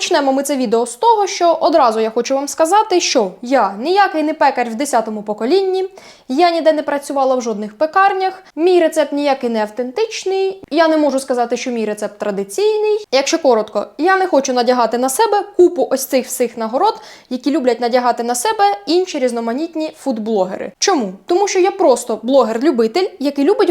почнемо ми це відео з того, що одразу я хочу вам сказати, що я ніякий не пекар в 10-му поколінні, я ніде не працювала в жодних пекарнях, мій рецепт ніякий не автентичний, я не можу сказати, що мій рецепт традиційний. Якщо коротко, я не хочу надягати на себе купу ось цих всіх нагород, які люблять надягати на себе інші різноманітні фудблогери. Чому? Тому що я просто блогер-любитель, який любить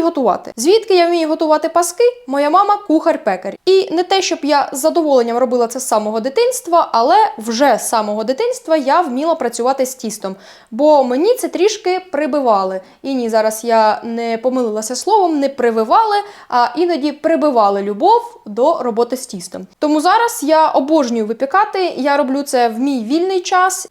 готувати. Звідки я вмію готувати паски? Моя мама кухар-пекар. І не те, щоб я з задоволенням робила це з самого дитинства, але вже з самого дитинства я вміла працювати з тістом, бо мені це трішки прибивали. І ні, зараз я не помилилася словом, не прививали, а іноді прибивали любов до роботи з тістом. Тому зараз я обожнюю випікати. Я роблю це в мій вільний час.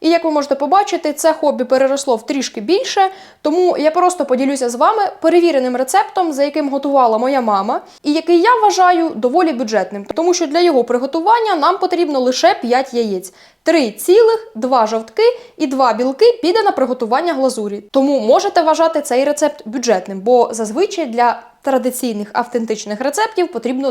І як ви можете побачити, це хобі переросло в трішки більше. Тому я просто поділюся з вами перевіреним рецептом, за яким готувала моя мама, і який я вважаю доволі бюджетним, тому що для його приготування нам потрібно лише 5 яєць. Три цілих, два жовтки і два білки піде на приготування глазурі. Тому можете вважати цей рецепт бюджетним, бо зазвичай для традиційних автентичних рецептів потрібно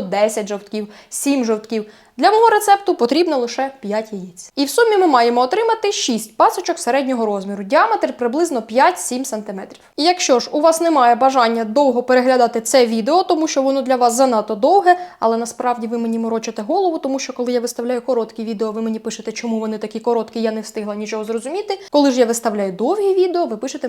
10 жовтків, 7 жовтків. Для мого рецепту потрібно лише 5 яєць. І в сумі ми маємо отримати 6 пасочок середнього розміру, діаметр приблизно 5-7 см. І якщо ж у вас немає бажання довго переглядати це відео, тому що воно для вас занадто довге, але насправді ви мені морочите голову, тому що коли я виставляю короткі відео, ви мені пишете, чому вони такі короткі, я не встигла нічого зрозуміти. Коли ж я виставляю довгі відео, ви пишете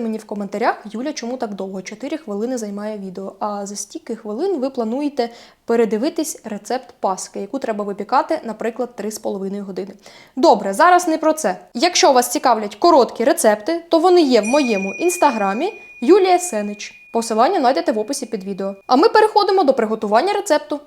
мені в коментарях, Юля, чому так довго? 4 хвилини займає відео. А за стільки хвилин ви плануєте передивитись рецепт паски, яку треба випікати, наприклад, 3,5 години. Добре, зараз не про це. Якщо вас цікавлять короткі рецепти, то вони є в моєму інстаграмі Юлія Сенич. Посилання знайдете в описі під відео. А ми переходимо до приготування рецепту.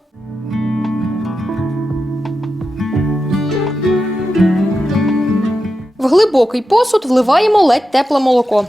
В глибокий посуд вливаємо ледь тепле молоко.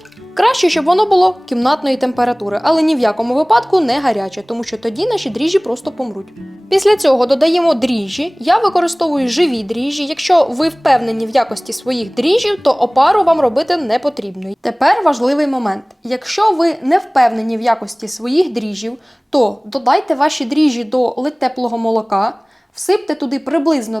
Краще, щоб воно було кімнатної температури, але ні в якому випадку не гаряче, тому що тоді наші дріжджі просто помруть. Після цього додаємо дріжджі. Я використовую живі дріжджі. Якщо ви впевнені в якості своїх дріжджів, то опару вам робити не потрібно. Тепер важливий момент. Якщо ви не впевнені в якості своїх дріжджів, то додайте ваші дріжджі до ледь теплого молока. Всипте туди приблизно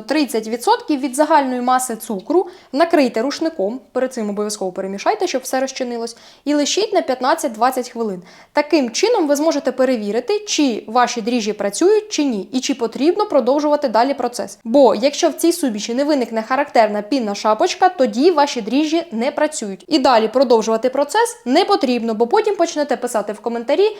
30% від загальної маси цукру, накрийте рушником, перед цим обов'язково перемішайте, щоб все розчинилось, і лишіть на 15-20 хвилин. Таким чином ви зможете перевірити, чи ваші дріжджі працюють чи ні, і чи потрібно продовжувати далі процес. Бо якщо в цій суміші не виникне характерна пінна шапочка, тоді ваші дріжджі не працюють. І далі продовжувати процес не потрібно, бо потім почнете писати в коментарі: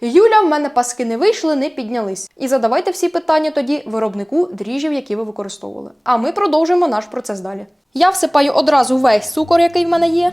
Юля, в мене паски не вийшли, не піднялись. І задавайте всі питання тоді виробнику дріжджів, які ви використовували. А ми продовжуємо наш процес далі. Я всипаю одразу весь цукор, який в мене є.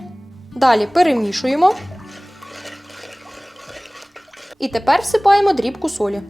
Далі перемішуємо. І тепер всипаємо дрібку солі.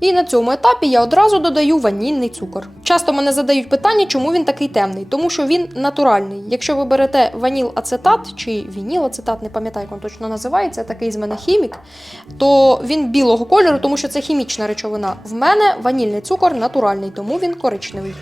І на цьому етапі я одразу додаю ванільний цукор. Часто мене задають питання, чому він такий темний, тому що він натуральний. Якщо ви берете ваніл ацетат чи вініл ацетат, не пам'ятаю, як він точно називається, такий з мене хімік, то він білого кольору, тому що це хімічна речовина. В мене ванільний цукор натуральний, тому він коричневий.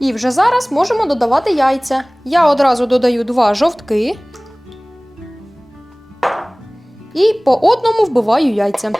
І вже зараз можемо додавати яйця. Я одразу додаю два жовтки. І по одному вбиваю яйця.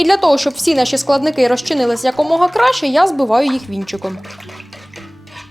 І для того, щоб всі наші складники розчинились якомога краще, я збиваю їх вінчиком.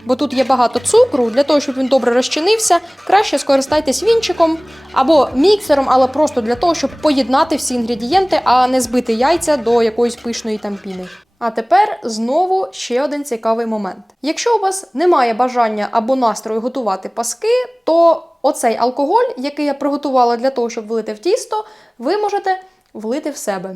Бо тут є багато цукру, для того, щоб він добре розчинився, краще скористайтесь вінчиком або міксером, але просто для того, щоб поєднати всі інгредієнти, а не збити яйця до якоїсь пишної там піни. А тепер знову ще один цікавий момент. Якщо у вас немає бажання або настрою готувати паски, то оцей алкоголь, який я приготувала для того, щоб влити в тісто, ви можете влити в себе.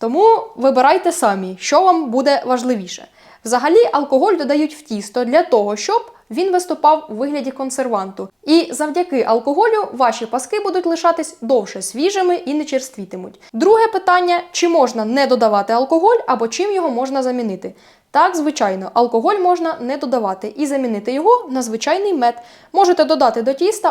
Тому вибирайте самі, що вам буде важливіше. Взагалі, алкоголь додають в тісто для того, щоб він виступав у вигляді консерванту. І завдяки алкоголю ваші паски будуть лишатись довше свіжими і не черствітимуть. Друге питання: чи можна не додавати алкоголь або чим його можна замінити? Так, звичайно, алкоголь можна не додавати і замінити його на звичайний мед. Можете додати до тіста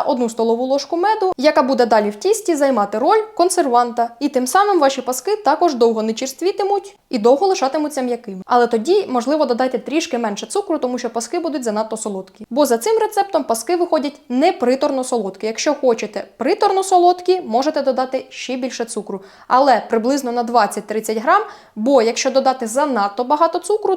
одну столову ложку меду, яка буде далі в тісті займати роль консерванта. І тим самим ваші паски також довго не черствітимуть і довго лишатимуться м'якими. Але тоді, можливо, додайте трішки менше цукру, тому що паски будуть занадто солодкі. Солодкі. Бо за цим рецептом паски виходять не приторно солодкі. Якщо хочете приторно солодкі, можете додати ще більше цукру, але приблизно на 20-30 грам. Бо якщо додати занадто багато цукру,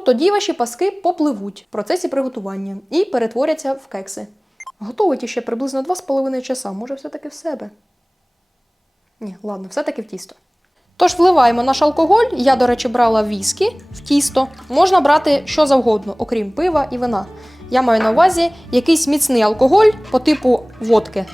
тоді ваші паски попливуть в процесі приготування і перетворяться в кекси. Готують ще приблизно 2,5 часа. Може, все-таки в себе. Ні, ладно, все-таки в тісто. Тож вливаємо наш алкоголь. Я, до речі, брала віскі в тісто. Можна брати що завгодно, окрім пива і вина. Я маю на увазі якийсь міцний алкоголь по типу водки.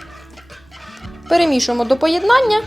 Перемішуємо до поєднання.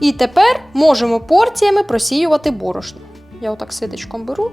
І тепер можемо порціями просіювати борошно. Я отак ситечком беру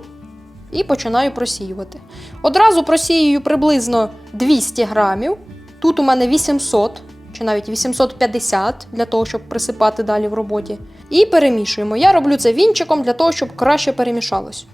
і починаю просіювати. Одразу просіюю приблизно 200 грамів. Тут у мене 800 чи навіть 850 для того, щоб присипати далі в роботі. І перемішуємо. Я роблю це вінчиком для того, щоб краще перемішалось.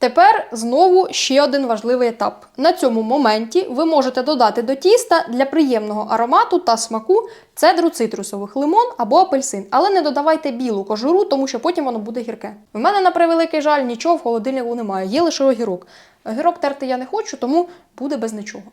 Тепер знову ще один важливий етап. На цьому моменті ви можете додати до тіста для приємного аромату та смаку цедру цитрусових лимон або апельсин, але не додавайте білу кожуру, тому що потім воно буде гірке. У мене, на превеликий жаль, нічого в холодильнику немає, є лише огірок. Огірок терти я не хочу, тому буде без нічого.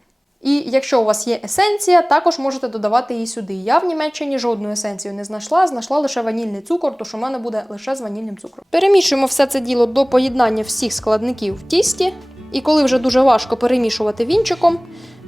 І якщо у вас є есенція, також можете додавати її сюди. Я в Німеччині жодну есенцію не знайшла, знайшла лише ванільний цукор, тож у мене буде лише з ванільним цукром. Перемішуємо все це діло до поєднання всіх складників в тісті. І коли вже дуже важко перемішувати вінчиком,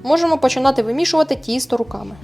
можемо починати вимішувати тісто руками.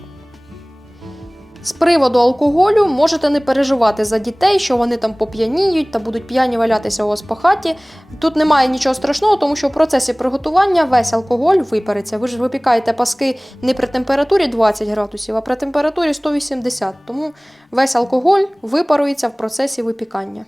З приводу алкоголю можете не переживати за дітей, що вони там поп'яніють та будуть п'яні валятися у вас по хаті. Тут немає нічого страшного, тому що в процесі приготування весь алкоголь випариться. Ви ж випікаєте паски не при температурі 20 градусів, а при температурі 180. Тому весь алкоголь випарується в процесі випікання.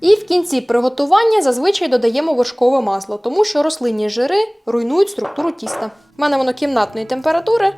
І в кінці приготування зазвичай додаємо вершкове масло, тому що рослинні жири руйнують структуру тіста. У мене воно кімнатної температури.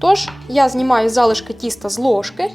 Тож я знімаю залишки тіста з ложки.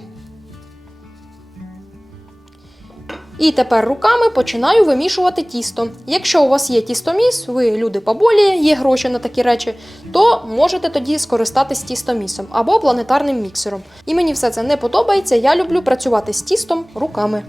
І тепер руками починаю вимішувати тісто. Якщо у вас є тістоміс, ви люди поболі, є гроші на такі речі, то можете тоді скористатись тістомісом або планетарним міксером. І мені все це не подобається, я люблю працювати з тістом руками.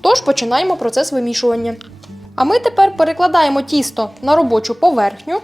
Тож починаємо процес вимішування. А ми тепер перекладаємо тісто на робочу поверхню.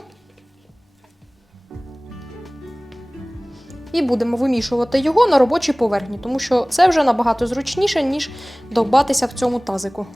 І будемо вимішувати його на робочій поверхні, тому що це вже набагато зручніше, ніж довбатися в цьому тазику.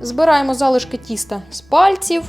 Збираємо залишки тіста з пальців,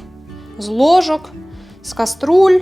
з ложок, з каструль,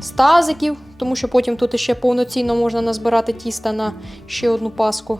з тазиків, тому що потім тут ще повноцінно можна назбирати тіста на ще одну паску.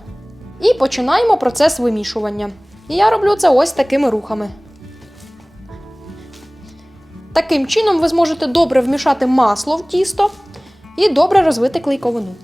І починаємо процес вимішування. І я роблю це ось такими рухами. Таким чином ви зможете добре вмішати масло в тісто і добре розвити клейковину.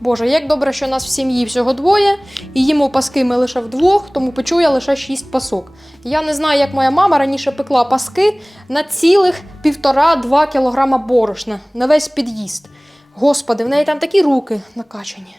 Боже, як добре, що нас в сім'ї всього двоє, і їмо паски ми лише вдвох, тому печу я лише 6 пасок. Я не знаю, як моя мама раніше пекла паски на цілих півтора-два кілограма борошна на весь під'їзд. Господи, в неї там такі руки накачані,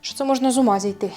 що це можна з ума зійти.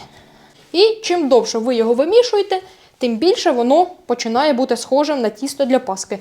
І чим довше ви його вимішуєте, тим більше воно починає бути схожим на тісто для паски.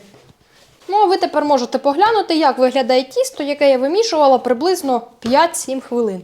Ну, а ви тепер можете поглянути, як виглядає тісто, яке я вимішувала приблизно 5-7 хвилин.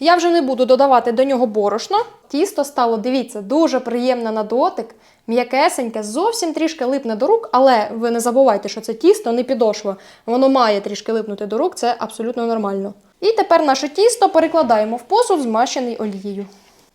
Я вже не буду додавати до нього борошно. Тісто стало, дивіться, дуже приємне на дотик, м'якесеньке, зовсім трішки липне до рук, але ви не забувайте, що це тісто не підошва. Воно має трішки липнути до рук, це абсолютно нормально. І тепер наше тісто перекладаємо в посуд, змащений олією.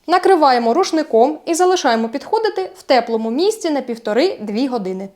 Накриваємо рушником і залишаємо підходити в теплому місці на 1,5-2 години.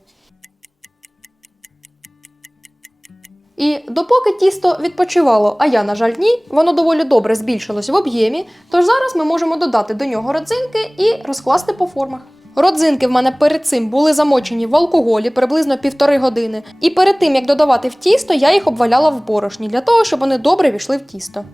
І допоки тісто відпочивало, а я, на жаль, ні, воно доволі добре збільшилось в об'ємі, тож зараз ми можемо додати до нього родзинки і розкласти по формах. Родзинки в мене перед цим були замочені в алкоголі приблизно півтори години. І перед тим, як додавати в тісто, я їх обваляла в борошні для того, щоб вони добре війшли в тісто.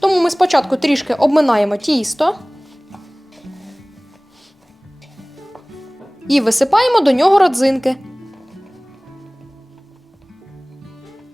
Тому ми спочатку трішки обминаємо тісто і висипаємо до нього родзинки.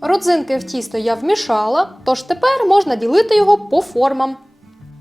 Родзинки в тісто я вмішала, тож тепер можна ділити його по формам.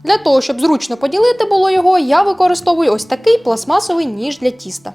Для того, щоб зручно поділити було його, я використовую ось такий пластмасовий ніж для тіста.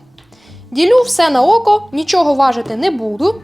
Ділю все на око, нічого важити не буду.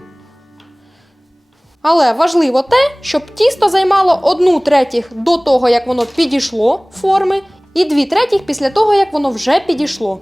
Але важливо те, щоб тісто займало одну третіх до того, як воно підійшло форми, і дві третіх після того, як воно вже підійшло.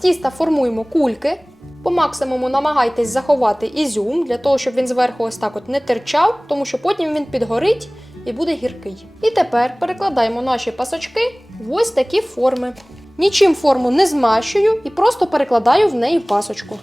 Тіста формуємо кульки. По максимуму намагайтесь заховати ізюм для того, щоб він зверху ось так от не терчав, тому що потім він підгорить і буде гіркий. І тепер перекладаємо наші пасочки в ось такі форми. Нічим форму не змащую і просто перекладаю в неї пасочку.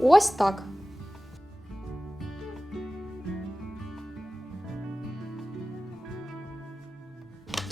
Ось так.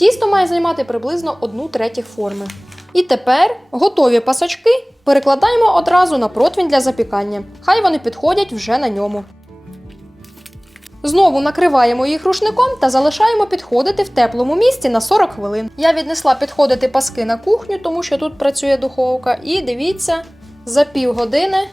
Тісто має займати приблизно одну третіх форми. І тепер готові пасочки перекладаємо одразу на противень для запікання. Хай вони підходять вже на ньому. Знову накриваємо їх рушником та залишаємо підходити в теплому місці на 40 хвилин. Я віднесла підходити паски на кухню, тому що тут працює духовка. І дивіться, за півгодини,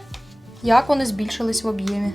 як вони збільшились в об'ємі.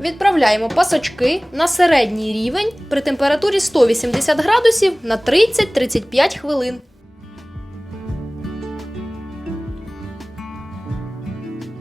Відправляємо пасочки на середній рівень при температурі 180 градусів на 30-35 хвилин.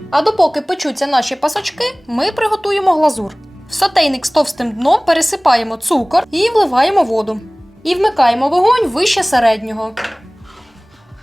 А допоки печуться наші пасочки, ми приготуємо глазур. В сотейник з товстим дном пересипаємо цукор і вливаємо воду. І вмикаємо вогонь вище середнього.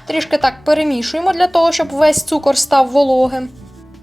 Трішки так перемішуємо для того, щоб весь цукор став вологим.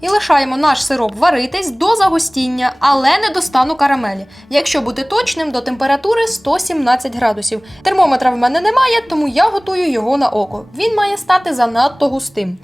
І лишаємо наш сироп варитись до загустіння, але не до стану карамелі. Якщо бути точним, до температури 117 градусів. Термометра в мене немає, тому я готую його на око. Він має стати занадто густим.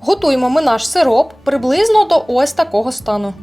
Готуємо ми наш сироп приблизно до ось такого стану.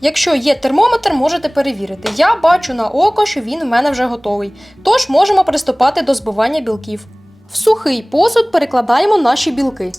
Якщо є термометр, можете перевірити. Я бачу на око, що він в мене вже готовий. Тож можемо приступати до збивання білків. В сухий посуд перекладаємо наші білки.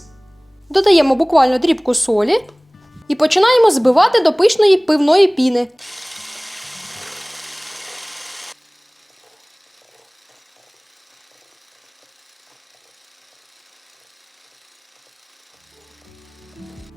Додаємо буквально дрібку солі і починаємо збивати до пишної пивної піни.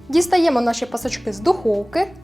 Дістаємо наші пасочки з духовки.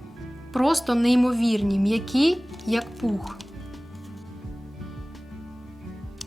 Просто неймовірні, м'які, як пух.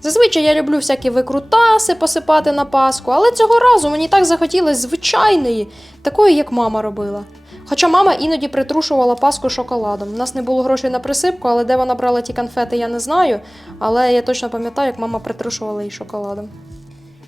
Зазвичай я люблю всякі викрутаси посипати на паску, але цього разу мені так захотілося звичайної, такої, як мама робила. Хоча мама іноді притрушувала паску шоколадом. У нас не було грошей на присипку, але де вона брала ті конфети, я не знаю. Але я точно пам'ятаю, як мама притрушувала її шоколадом.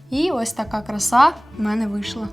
І ось така краса в мене вийшла.